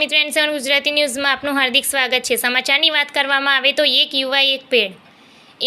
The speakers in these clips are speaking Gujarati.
મિત્રો એન સેવન ગુજરાતી ન્યૂઝમાં આપનું હાર્દિક સ્વાગત છે. સમાચારની વાત કરવામાં આવે તો એક યુવા એક પેડ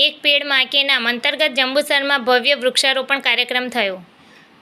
એક પેડમાં કે નામ અંતર્ગત જંબુસરમાં ભવ્ય વૃક્ષારોપણ કાર્યક્રમ થયો.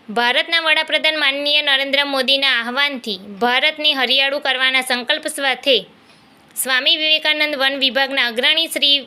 ભારતના વડાપ્રધાન માનનીય નરેન્દ્ર મોદીના આહવાનથી ભારતને હરિયાળું કરવાના સંકલ્પ સાથે સ્વામી વિવેકાનંદ વન વિભાગના અગ્રણી શ્રી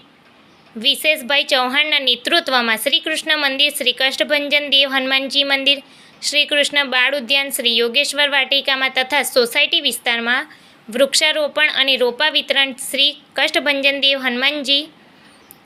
વિશેષભાઈ ચૌહાણના નેતૃત્વમાં શ્રી કૃષ્ણ મંદિર, શ્રી કષ્ટભંજન દેવ હનુમાનજી મંદિર શ્રી કૃષ્ણ બાળ ઉદ્યાન શ્રી યોગેશ્વર વાટિકામાં તથા સોસાયટી વિસ્તારમાં વૃક્ષારોપણ અને રોપા વિતરણ શ્રી કષ્ટભંજનદેવ હનુમાનજી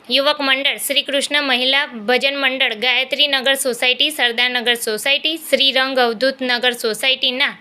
યુવક મંડળ શ્રી કૃષ્ણ મહિલા ભજન મંડળ, ગાયત્રી નગર સોસાયટી સરદારનગર સોસાયટી શ્રી રંગ અવધૂત નગર સોસાયટીના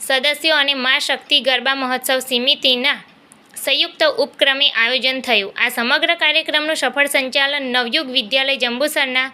સદસ્યો અને મા શક્તિ ગરબા મહોત્સવ સમિતિના સંયુક્ત ઉપક્રમે આયોજન થયું. આ સમગ્ર કાર્યક્રમનું સફળ સંચાલન નવયુગ વિદ્યાલય જંબુસરના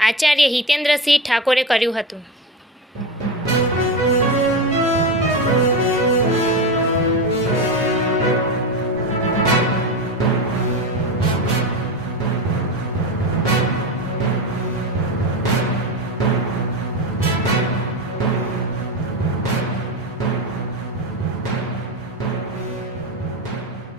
આચાર્ય હિતેન્દ્રસિંહ ઠાકોરે કર્યું હતું.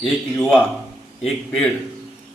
એક યુવા, એક પેડ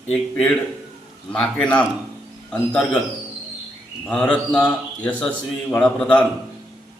એક પેડ માકે નામ અંતર્ગત ભારતના યશસ્વી વડાપ્રધાન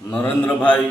નરેન્દ્રભાઈ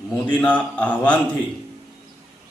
મોદીના આહવાનથી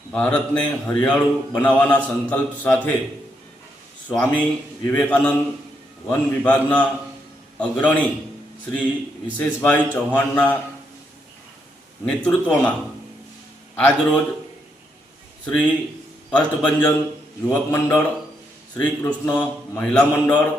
ભારતને હરિયાળું બનાવવાના સંકલ્પ સાથે સ્વામી વિવેકાનંદ વન વિભાગના અગ્રણી શ્રી વિશેષભાઈ ચૌહાણના નેતૃત્વમાં આજરોજ શ્રી અષ્ટભંજન યુવક મંડળ, શ્રી કૃષ્ણ મહિલા મંડળ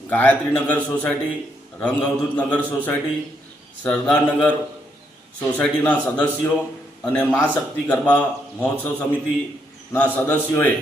ગાયત્રીનગર સોસાયટી, રંગ અવધૂત નગર સોસાયટી સરદારનગર સોસાયટીના સદસ્યો અને મા શક્તિ ગરબા મહોત્સવ સમિતિના સદસ્યોએ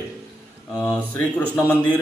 શ્રી કૃષ્ણ મંદિર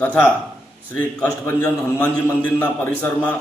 તથા શ્રી કષ્ટભંજન હનુમાનજી મંદિરના પરિસરમાં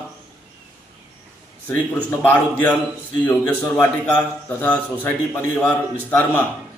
શ્રી કૃષ્ણ બાળ ઉદ્યાન, શ્રી યોગેશ્વર વાટિકા તથા સોસાયટી પરિવાર વિસ્તારમાં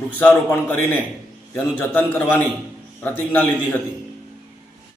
વૃક્ષારોપણ કરીને તેનું જતન કરવાની પ્રતિજ્ઞા લીધી હતી.